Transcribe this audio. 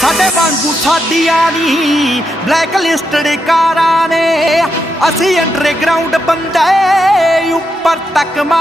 ਸਾਡੇ ਵਾਂਗੂ ਸਾਡੀਆਂ ਨਹੀਂ ਬਲੈਕ ਲਿਸਟਡ ਕਾਰਾਂ ਨੇ। ਅਸੀਂ ਅੰਡਰਗਰਾਉਂਡ ਬੰਦੇ। ਉੱਪਰ ਤੱਕ ਮਾ